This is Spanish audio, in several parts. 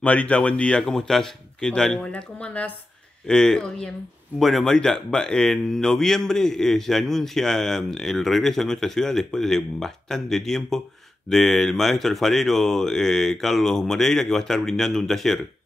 Marita, buen día, ¿cómo estás? ¿Qué tal? Hola, ¿cómo andás? Eh, Todo bien. Bueno, Marita, en noviembre eh, se anuncia mm, el regreso a nuestra ciudad después de bastante tiempo del maestro alfarero eh, Carlos Moreira que va a estar brindando un taller.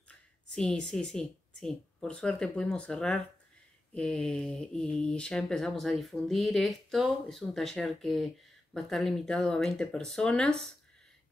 Sí, sí, sí, sí. Por suerte pudimos cerrar eh, y ya empezamos a difundir esto. Es un taller que va a estar limitado a 20 personas,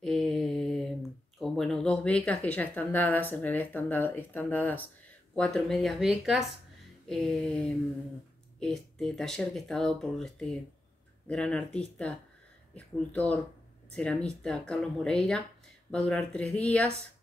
eh, con bueno, dos becas que ya están dadas, en realidad están, da- están dadas cuatro medias becas. Eh, este taller que está dado por este gran artista, escultor, ceramista Carlos Moreira, va a durar tres días.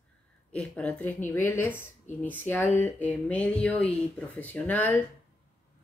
es para tres niveles, inicial, eh, medio y profesional.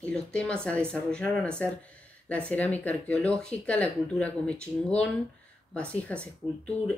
Y los temas a desarrollar van a ser la cerámica arqueológica, la cultura comechingón, vasijas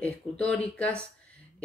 escultóricas,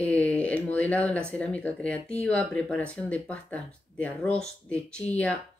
eh, el modelado en la cerámica creativa, preparación de pastas de arroz, de chía,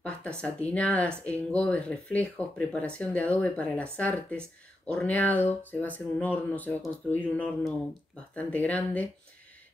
pastas satinadas, engobes, reflejos, preparación de adobe para las artes, horneado, se va a hacer un horno, se va a construir un horno bastante grande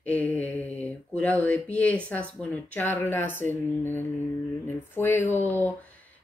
eh, curado de piezas, bueno, charlas en el, fuego,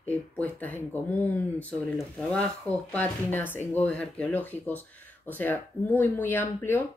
eh, puestas en común sobre los trabajos, pátinas, engobes arqueológicos, o sea, muy, muy amplio,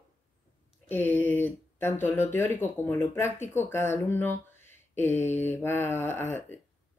eh, tanto en lo teórico como en lo práctico, cada alumno eh, va a,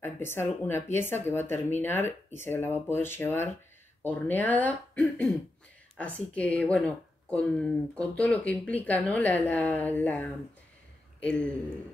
empezar una pieza que va a terminar y se la va a poder llevar horneada, así que bueno, con, con todo lo que implica ¿no? la, la, el,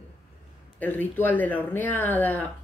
ritual de la horneada,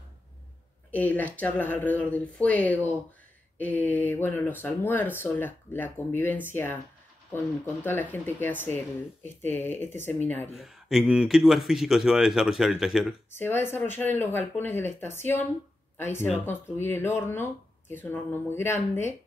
eh, las charlas alrededor del fuego, eh, bueno, los almuerzos, la convivencia con, con toda la gente que hace el- este, este seminario. ¿En qué lugar físico se va a desarrollar el taller? Se va a desarrollar en los galpones de la estación, ahí se va a construir el horno, que es un horno muy grande,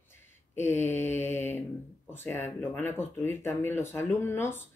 eh, o sea, lo van a construir también los alumnos,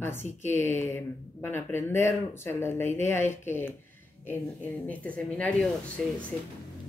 así que van a aprender, o sea, la, la idea es que en, en este seminario se, se-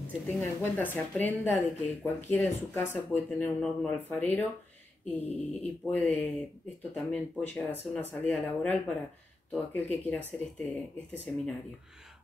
se tenga en cuenta, se aprenda de que cualquiera en su casa puede tener un horno alfarero y, y puede, esto también puede llegar a ser una salida laboral para todo aquel que quiera hacer este, este seminario.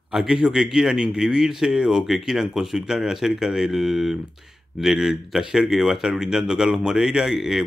Aquellos que quieran inscribirse o que quieran consultar acerca del, del taller que va a estar brindando Carlos Moreira, eh,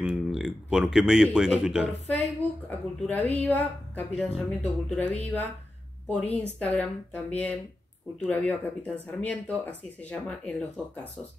¿por qué medios Sí, pueden consultar? Por Facebook, a Cultura Viva, Capitán Sarmiento Cultura Viva, por Instagram también, Cultura Viva Capitán Sarmiento, así se llama en los dos casos.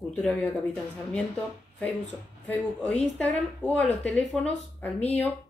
Cultura Viva Capitán Sarmiento, Facebook, Facebook o Instagram, o a los teléfonos, al mío,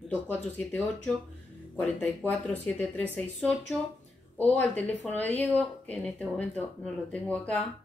2478 447368 o al teléfono de Diego, que en este momento no lo tengo acá,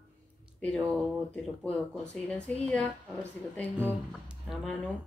pero te lo puedo conseguir enseguida, a ver si lo tengo a mano.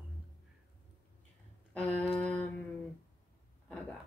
Acá.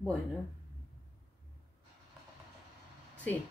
Bueno. Sí.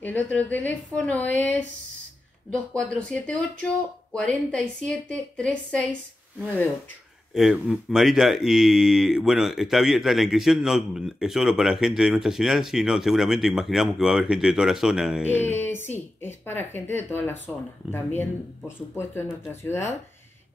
El otro teléfono es 2478 47 3698. Eh, Marita, y bueno, está abierta la inscripción, no es solo para gente de nuestra ciudad, sino seguramente imaginamos que va a haber gente de toda la zona. eh. Eh, sí, es para gente de toda la zona. También, por supuesto, en nuestra ciudad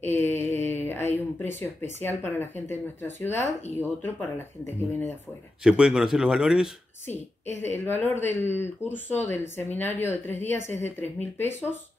eh, hay un precio especial para la gente de nuestra ciudad y otro para la gente que viene de afuera. ¿Se pueden conocer los valores? Sí, es de- el valor del curso del seminario de tres días es de tres mil pesos,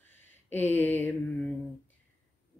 eh,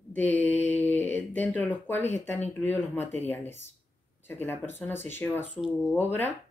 de, dentro de los cuales están incluidos los materiales. O sea que la persona se lleva su obra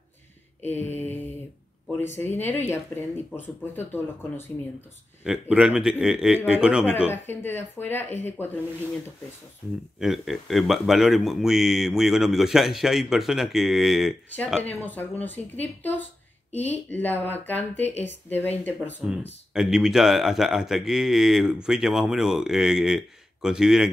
eh, por ese dinero y aprende, y por supuesto, todos los conocimientos. Eh, realmente eh, eh, El valor económico. Para la gente de afuera es de 4.500 pesos. Mm, va- valores mu- muy, muy económicos. Ya, ya hay personas que... Ya Ah. tenemos algunos inscriptos y la vacante es de 20 personas. eh, limitada, ¿hasta, ¿hasta qué fecha más o menos eh, consideran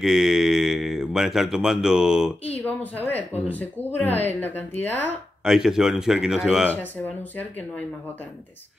que van a estar tomando? Y vamos a ver, cuando Mm, se cubra mm. la cantidad, Ahí ya se va a anunciar que no se ahí va... ya se va a anunciar que no hay más vacantes.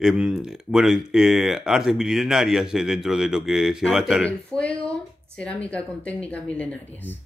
Em, bueno, eh, artes milenarias eh, dentro de lo que se va a estar... del fuego, cerámica con técnicas milenarias.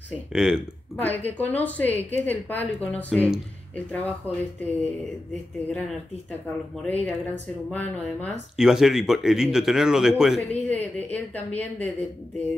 Sí. eh, Va, el que conoce, que es del palo y conoce Mm. el trabajo de este, de este gran artista Carlos Moreira, gran ser humano además. Y va a ser lindo tenerlo después. Muy feliz de, él también, de,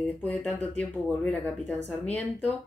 después de tanto tiempo volver a Capitán Sarmiento.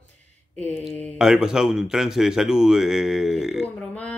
Eh, Haber pasado un, trance de salud. Eh,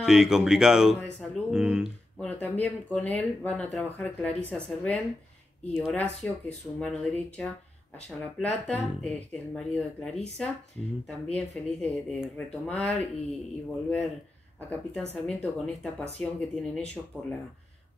sí, complicado. De salud. Mm. Bueno, también con él van a trabajar Clarisa Cervén y Horacio, que es su mano derecha allá en La Plata, mm. que es el marido de Clarisa. También feliz de, retomar y, volver a Capitán Sarmiento con esta pasión que tienen ellos por la,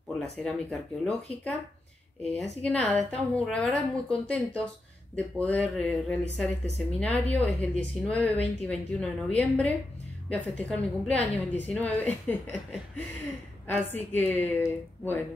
por la cerámica arqueológica. Eh, así que nada, estamos muy, la verdad muy contentos de poder eh, realizar este seminario. Es el 19, 20 y 21 de noviembre. Voy a festejar mi cumpleaños el 19. Así que, bueno.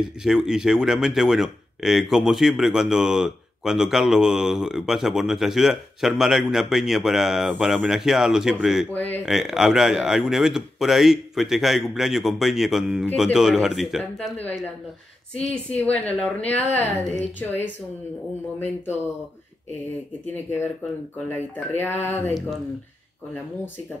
y seguramente, bueno, eh, como siempre cuando, cuando Carlos pasa por nuestra ciudad, se armará alguna peña para, para homenajearlo, siempre eh, habrá algún evento por ahí, festejar el cumpleaños con peña con, con todos los artistas. Cantando y bailando. Sí, sí, bueno, la horneada de hecho es un, un momento eh, que tiene que ver con, con la guitarreada y con, con, la música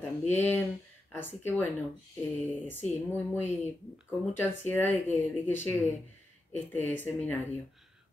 también. Así que bueno, eh, sí, muy, muy, con mucha ansiedad de que, de que llegue este seminario.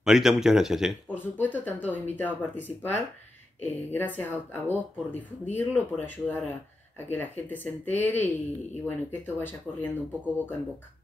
Marita, muchas gracias. ¿eh? Por supuesto, están todos invitados a participar. Eh, gracias a, vos por difundirlo, por ayudar a, que la gente se entere y, y bueno, que esto vaya corriendo un poco boca en boca.